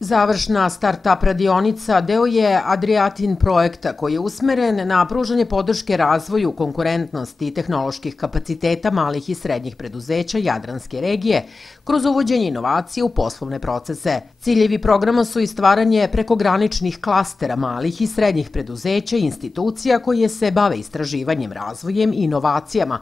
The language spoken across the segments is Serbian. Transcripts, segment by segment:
Završna start-up radionica deo je Adriatin projekta koji je usmeren na pružanje podrške razvoju konkurentnosti i tehnoloških kapaciteta malih i srednjih preduzeća Jadranske regije kroz uvođenje inovacije u poslovne procese. Ciljevi programa su i stvaranje prekograničnih klastera malih i srednjih preduzeća i institucija koje se bave istraživanjem, razvojem i inovacijama,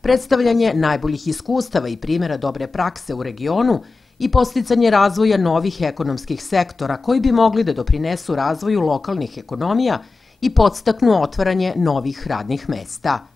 predstavljanje najboljih iskustava i primjera dobre prakse u regionu i posticanje razvoja novih ekonomskih sektora koji bi mogli da doprinesu razvoju lokalnih ekonomija i podstaknu otvaranje novih radnih mesta.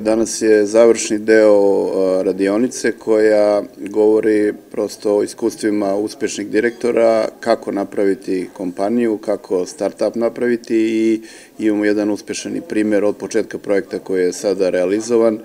Danas je završni deo radionice koja govori prosto o iskustvima uspešnih direktora, kako napraviti kompaniju, kako start-up napraviti i imamo jedan uspešani primer od početka projekta koji je sada realizovan,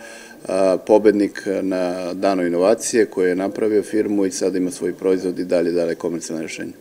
pobednik na dano inovacije koji je napravio firmu i sada ima svoj proizvod i dalje dalje komercijalne rešenje.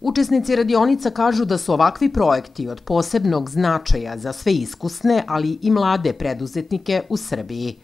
Učesnici radionica kažu da su ovakvi projekti od posebnog značaja za sve iskusne, ali i mlade preduzetnike u Srbiji.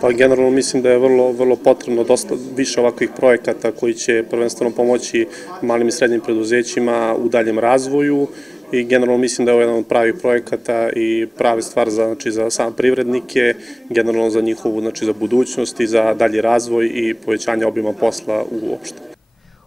Pa generalno mislim da je vrlo, vrlo potrebno dosta više ovakvih projekata koji će prvenstveno pomoći malim i srednjim preduzećima u daljem razvoju i generalno mislim da je ovo jedan od pravih projekata i pravi stvar za, znači, za sam privrednike, generalno za njihovu, znači za budućnost i za dalji razvoj i povećanje obima posla uopšte.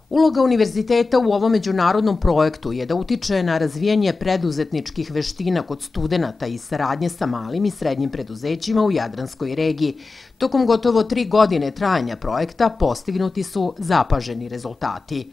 Uloga univerziteta u ovom međunarodnom projektu je da utiče na razvijanje preduzetničkih veština kod studenta i saradnje sa malim i srednjim preduzećima u Jadranskoj regiji. Tokom gotovo tri godine trajanja projekta postignuti su zapaženi rezultati.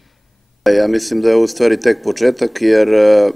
Ja mislim da je ovo stvari tek početak jer e, e,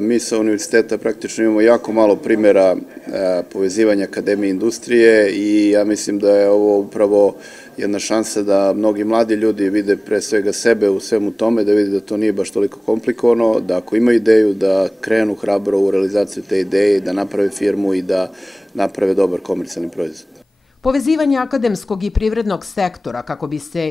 mi sa univerziteta praktično imamo jako malo primjera e, povezivanja akademije industrije i ja mislim da je ovo upravo jedna šansa da mnogi mladi ljudi vide pre svega sebe u svemu tome, da vide da to nije baš toliko komplikovano, da ako imaju ideju da krenu hrabro u realizaciju te ideje, da naprave firmu i da naprave dobar komercijalni proizvod. Povezivanje akademskog i privrednog sektora kako bi se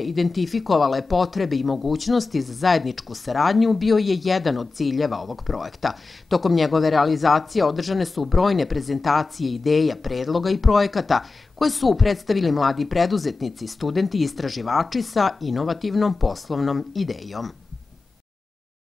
identifikovale potrebe i mogućnosti za zajedničku saradnju bio je jedan od ciljeva ovog projekta. Tokom njegove realizacije održane su brojne prezentacije ideja, predloga i projekata koje su predstavili mladi preduzetnici, studenti i istraživači sa inovativnom poslovnom idejom.